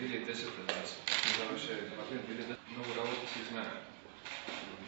2010 да, тогаваше април 2010 много работа се изменя.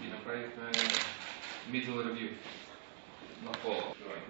И направихме middle review на пола.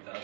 Да.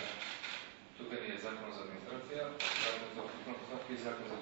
Тук ни е закон за администрация, закон за предпоставка и закон за.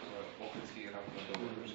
Това е опитски работа на договор.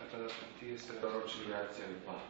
Така да тие се Пророчи реакция на план.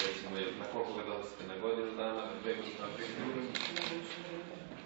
Recimo, ga dolazite? Na godinu dana, na dve godine, na tri godine?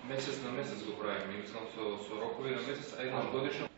Месец на месец го правим. И со, со рокови на месец, а еднаш годишно.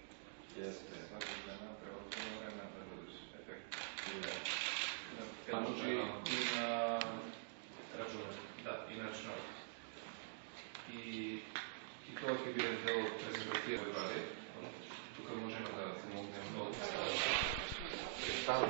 Thank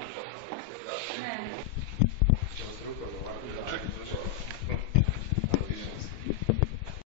you.